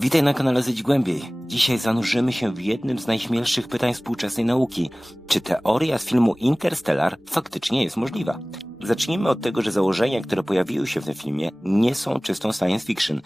Witaj na kanale Zejdź Głębiej. Dzisiaj zanurzymy się w jednym z najśmielszych pytań współczesnej nauki. Czy teoria z filmu Interstellar faktycznie jest możliwa? Zacznijmy od tego, że założenia, które pojawiły się w tym filmie, nie są czystą science fiction.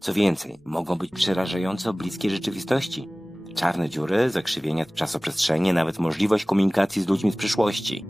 Co więcej, mogą być przerażająco bliskie rzeczywistości. Czarne dziury, zakrzywienia czasoprzestrzeni, nawet możliwość komunikacji z ludźmi z przyszłości.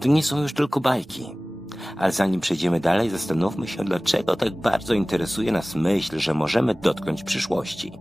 To nie są już tylko bajki. Ale zanim przejdziemy dalej, zastanówmy się, dlaczego tak bardzo interesuje nas myśl, że możemy dotknąć przyszłości.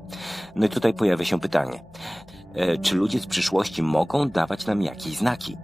No i tutaj pojawia się pytanie. E, czy ludzie z przyszłości mogą dawać nam jakieś znaki?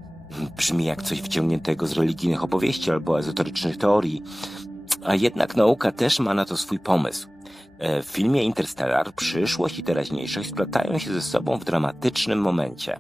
Brzmi jak coś wciągniętego z religijnych opowieści albo ezoterycznych teorii. A jednak nauka też ma na to swój pomysł. E, w filmie Interstellar przyszłość i teraźniejszość splatają się ze sobą w dramatycznym momencie.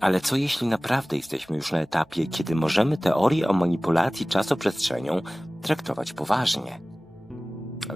Ale co jeśli naprawdę jesteśmy już na etapie, kiedy możemy teorię o manipulacji czasoprzestrzenią traktować poważnie?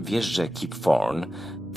Wiesz, że Kip Thorne,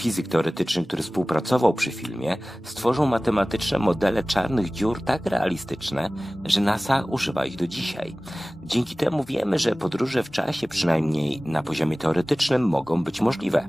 fizyk teoretyczny, który współpracował przy filmie, stworzył matematyczne modele czarnych dziur tak realistyczne, że NASA używa ich do dzisiaj. Dzięki temu wiemy, że podróże w czasie, przynajmniej na poziomie teoretycznym, mogą być możliwe.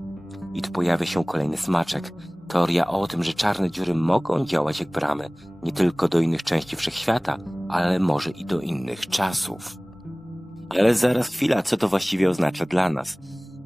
I tu pojawia się kolejny smaczek. Teoria o tym, że czarne dziury mogą działać jak bramy, nie tylko do innych części wszechświata, ale może i do innych czasów. Ale zaraz chwila, co to właściwie oznacza dla nas?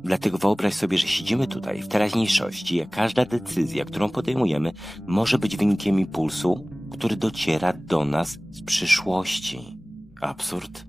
Dlatego wyobraź sobie, że siedzimy tutaj, w teraźniejszości, a każda decyzja, którą podejmujemy, może być wynikiem impulsu, który dociera do nas z przyszłości. Absurd.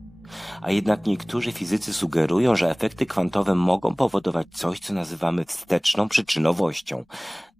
A jednak niektórzy fizycy sugerują, że efekty kwantowe mogą powodować coś, co nazywamy wsteczną przyczynowością,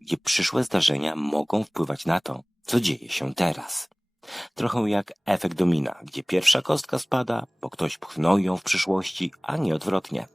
gdzie przyszłe zdarzenia mogą wpływać na to, co dzieje się teraz. Trochę jak efekt domina, gdzie pierwsza kostka spada, bo ktoś pchnął ją w przyszłości, a nie odwrotnie.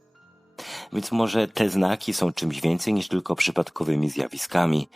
Więc może te znaki są czymś więcej niż tylko przypadkowymi zjawiskami.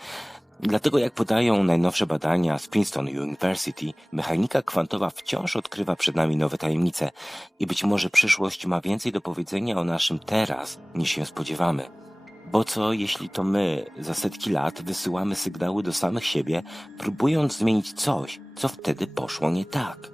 Dlatego jak podają najnowsze badania z Princeton University, mechanika kwantowa wciąż odkrywa przed nami nowe tajemnice i być może przyszłość ma więcej do powiedzenia o naszym teraz niż się spodziewamy. Bo co jeśli to my za setki lat wysyłamy sygnały do samych siebie, próbując zmienić coś, co wtedy poszło nie tak?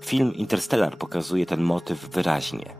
Film Interstellar pokazuje ten motyw wyraźnie.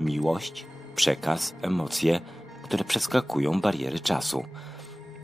Miłość, przekaz, emocje, które przeskakują bariery czasu.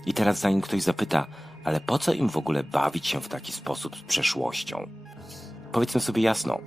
I teraz zanim ktoś zapyta, ale po co im w ogóle bawić się w taki sposób z przeszłością? Powiedzmy sobie jasno,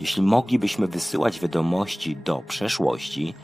jeśli moglibyśmy wysyłać wiadomości do przeszłości,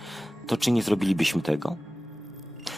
to czy nie zrobilibyśmy tego?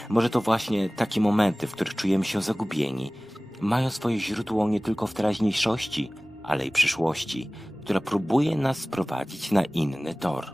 Może to właśnie takie momenty, w których czujemy się zagubieni, mają swoje źródło nie tylko w teraźniejszości, ale i przyszłości, która próbuje nas sprowadzić na inny tor.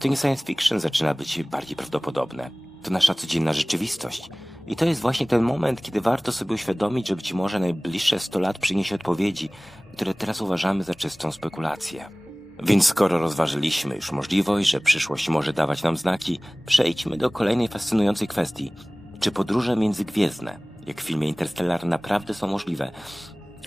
To nie science fiction zaczyna być bardziej prawdopodobne. To nasza codzienna rzeczywistość. I to jest właśnie ten moment, kiedy warto sobie uświadomić, że być może najbliższe 100 lat przyniesie odpowiedzi, które teraz uważamy za czystą spekulację. Więc skoro rozważyliśmy już możliwość, że przyszłość może dawać nam znaki, przejdźmy do kolejnej fascynującej kwestii. Czy podróże międzygwiezdne, jak w filmie Interstellar, naprawdę są możliwe?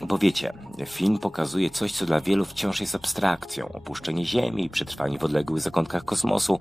Bo wiecie, film pokazuje coś, co dla wielu wciąż jest abstrakcją, opuszczenie Ziemi i przetrwanie w odległych zakątkach kosmosu,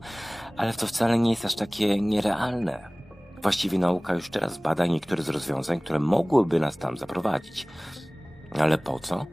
ale to wcale nie jest aż takie nierealne. Właściwie nauka już teraz bada niektóre z rozwiązań, które mogłyby nas tam zaprowadzić. Ale po co?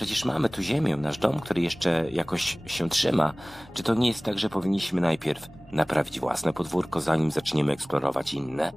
Przecież mamy tu ziemię, nasz dom, który jeszcze jakoś się trzyma. Czy to nie jest tak, że powinniśmy najpierw naprawić własne podwórko, zanim zaczniemy eksplorować inne?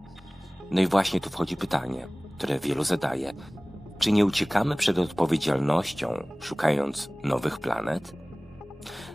No i właśnie tu wchodzi pytanie, które wielu zadaje. Czy nie uciekamy przed odpowiedzialnością, szukając nowych planet?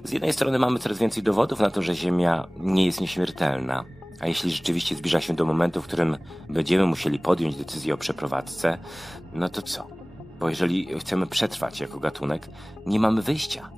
Z jednej strony mamy coraz więcej dowodów na to, że Ziemia nie jest nieśmiertelna, a jeśli rzeczywiście zbliża się do momentu, w którym będziemy musieli podjąć decyzję o przeprowadzce, no to co? Bo jeżeli chcemy przetrwać jako gatunek, nie mamy wyjścia.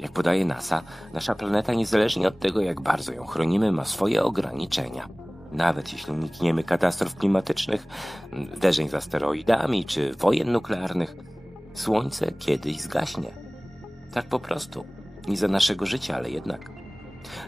Jak podaje NASA, nasza planeta niezależnie od tego, jak bardzo ją chronimy, ma swoje ograniczenia. Nawet jeśli unikniemy katastrof klimatycznych, zderzeń z asteroidami czy wojen nuklearnych, Słońce kiedyś zgaśnie. Tak po prostu. Nie za naszego życia, ale jednak.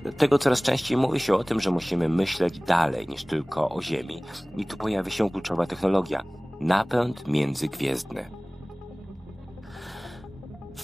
Dlatego coraz częściej mówi się o tym, że musimy myśleć dalej niż tylko o Ziemi. I tu pojawia się kluczowa technologia napęd międzygwiezdny.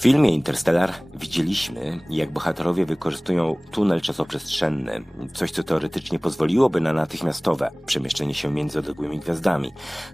Filmie Interstellar widzieliśmy, jak bohaterowie wykorzystują tunel czasoprzestrzenny, coś co teoretycznie pozwoliłoby na natychmiastowe przemieszczenie się między odległymi gwiazdami,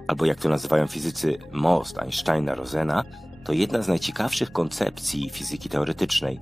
albo jak to nazywają fizycy most Einsteina-Rosena, to jedna z najciekawszych koncepcji fizyki teoretycznej.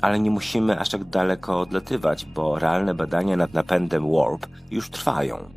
Ale nie musimy aż tak daleko odlatywać, bo realne badania nad napędem Warp już trwają.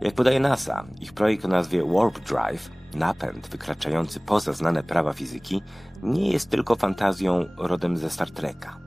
Jak podaje NASA, ich projekt o nazwie Warp Drive, napęd wykraczający poza znane prawa fizyki, nie jest tylko fantazją rodem ze Star Treka.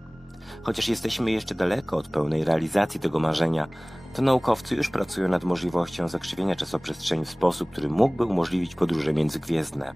Chociaż jesteśmy jeszcze daleko od pełnej realizacji tego marzenia, to naukowcy już pracują nad możliwością zakrzywienia czasoprzestrzeni w sposób, który mógłby umożliwić podróże międzygwiezdne.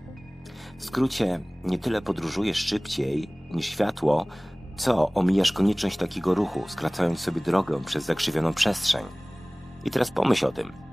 W skrócie, nie tyle podróżujesz szybciej niż światło, co omijasz konieczność takiego ruchu, skracając sobie drogę przez zakrzywioną przestrzeń. I teraz pomyśl o tym.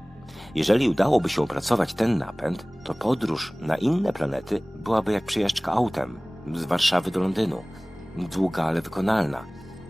Jeżeli udałoby się opracować ten napęd, to podróż na inne planety byłaby jak przejażdżka autem z Warszawy do Londynu. Długa, ale wykonalna.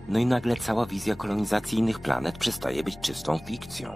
No i nagle cała wizja kolonizacji innych planet przestaje być czystą fikcją.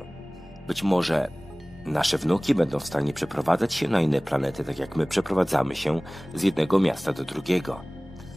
Być może nasze wnuki będą w stanie przeprowadzać się na inne planety, tak jak my przeprowadzamy się z jednego miasta do drugiego.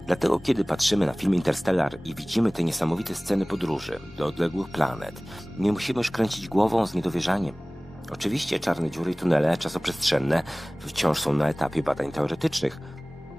Dlatego, kiedy patrzymy na film Interstellar i widzimy te niesamowite sceny podróży do odległych planet, nie musimy już kręcić głową z niedowierzaniem. Oczywiście czarne dziury i tunele czasoprzestrzenne wciąż są na etapie badań teoretycznych,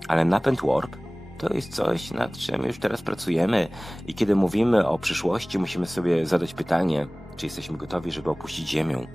ale napęd Warp to jest coś, nad czym już teraz pracujemy i kiedy mówimy o przyszłości, musimy sobie zadać pytanie, czy jesteśmy gotowi, żeby opuścić Ziemię.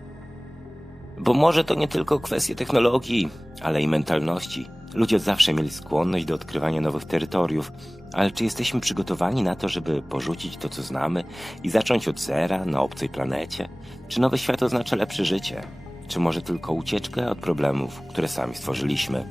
Bo może to nie tylko kwestie technologii, ale i mentalności. Ludzie zawsze mieli skłonność do odkrywania nowych terytoriów, ale czy jesteśmy przygotowani na to, żeby porzucić to, co znamy i zacząć od zera na obcej planecie? Czy nowy świat oznacza lepsze życie? Czy może tylko ucieczkę od problemów, które sami stworzyliśmy?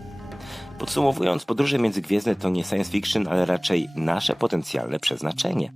Podsumowując, podróże międzygwiezdne to nie science fiction, ale raczej nasze potencjalne przeznaczenie.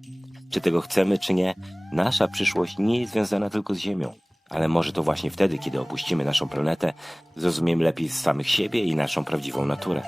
Czy tego chcemy, czy nie, nasza przyszłość nie jest związana tylko z Ziemią. Ale może to właśnie wtedy, kiedy opuścimy naszą planetę, zrozumiemy lepiej samych siebie i naszą prawdziwą naturę.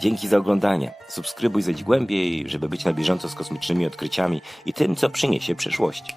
Dzięki za oglądanie. Subskrybuj zejdź głębiej, żeby być na bieżąco z kosmicznymi odkryciami i tym, co przyniesie przyszłość.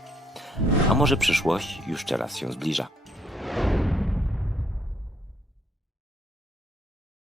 A może przyszłość już teraz się zbliża.